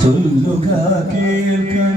ചൊല്ലുക കേൾക്കാൻ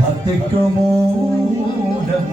ഭക്തിക്കു മൂലം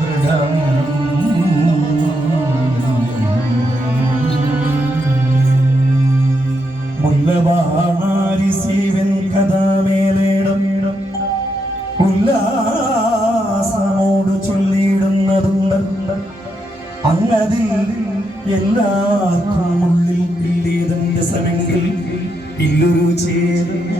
ദൃഢം.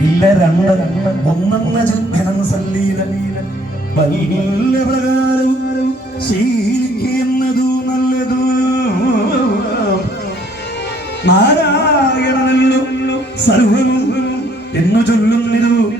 ഇല്ല ഒന്നെന്ന സല്ലീല. നല്ലതു. എന്നു ചൊല്ലുന്നിരു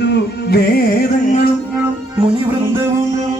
വേദങ്ങളും മുനിവൃന്ദവും.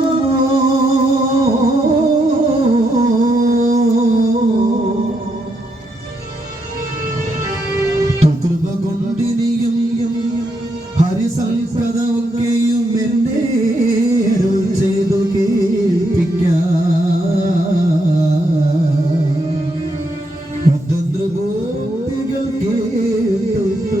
കേട്ടു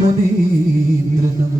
മുനീന്ദ്രനം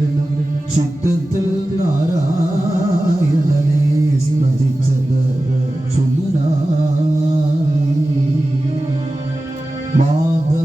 ചിത്തത്തിൽ നാരായണനെ സ്മരിച്ചത്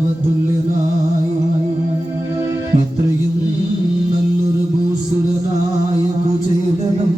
മാധവതുല്യനായി എത്രയും നല്ലൊരു ഭൂസുരനായ കുചേലനം.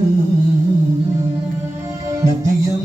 നിത്യം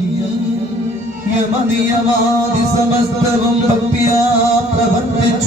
യമനിയമാതി സമസ്തവും ഭക്തിയാ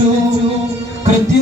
പ്രവർത്തിച്ചു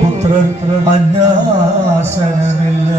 പുത്രൻ അന്യാസനമില്ല.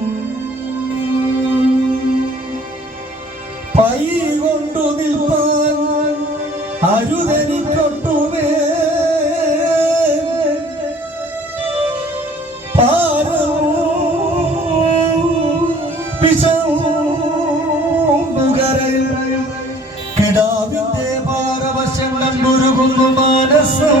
കിടാവിന്റെ പാരവശങ്ങൾ കണ്ടുരുകുന്നു മാനസം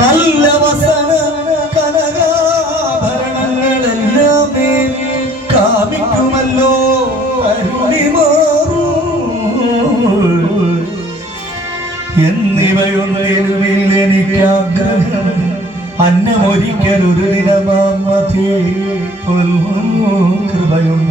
നല്ല വസന കനകാഭരണങ്ങളെല്ലാം കാമിക്കുമല്ലോ അരുണിമാറൂ എന്നിവയൊന്നിലുമില്ല എനിക്ക് ആഗ്രഹം അന്നമൊരിക്കൽ ഒരു ദിനമാമതേ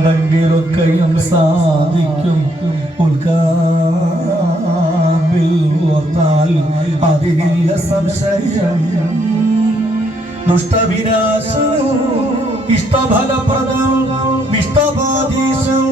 കൃപയുണ്ടെങ്കിലൊക്കെയും സാധിക്കും. ഉൽക്കാമ്പിൽ ഓർത്താൽ അതിനില്ല സംശയം. ദുഷ്ടവിനാശവും ഇഷ്ടഫലപ്രദം വിഷ്ടപാദീശം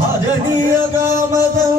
ഭജനീയ കാമതം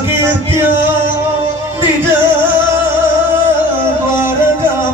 പുഷ്ടകീർത്തിയ നിജ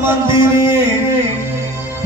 മന്ദിരേ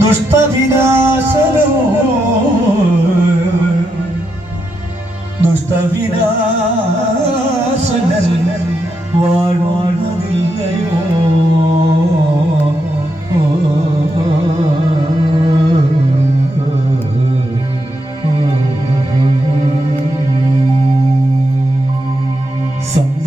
ദുഷ്ടവിനാശനമോ ദുഷ്ടവിനാശനൻ വാഴ്വാഴ്ന്നതില്ലയോ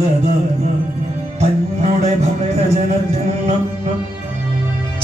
സന്തതം തന്നുടെ ഭക്തജനത്തിനും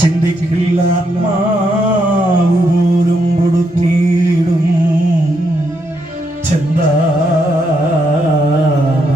ചിന്തിക്കില്ല ആത്മാവ് പോലും കൊടുത്തിടും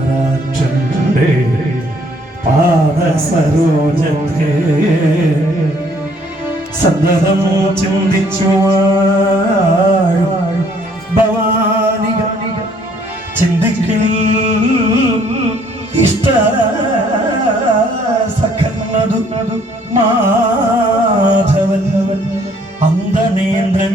ചിന്താമരാക്ഷന്റെ പാദസരോജത്തെ സന്തതം ചിന്തിച്ചു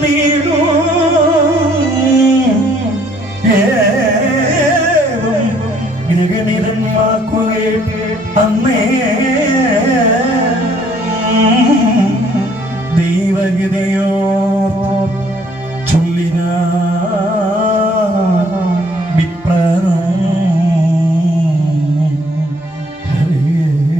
തീർന്നീടോ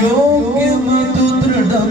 യോഗ്യമതു ദൃഢം.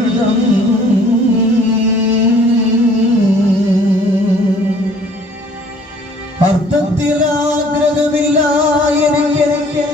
അർത്ഥത്തിൽ ആഗ്രഹമില്ല എനിക്ക്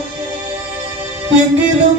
എങ്കിലും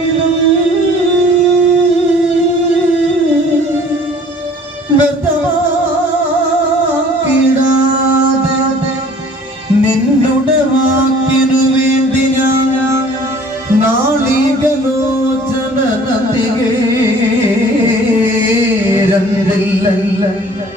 നിന്നുടെ വാക്കിനു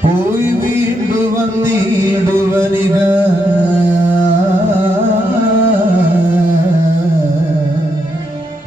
പോയി വീണ്ടും വന്നിടുവനിക.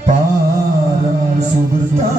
പാലം സുഹൃത്താമകില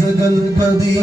ജഗൽപതി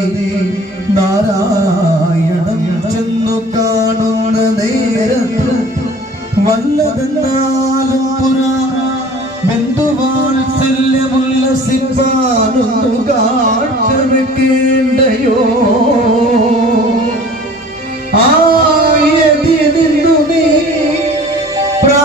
നാരായണം ചെന്നു കാണുന്ന നേരത്ത് വല്ലതെന്നാൽ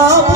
나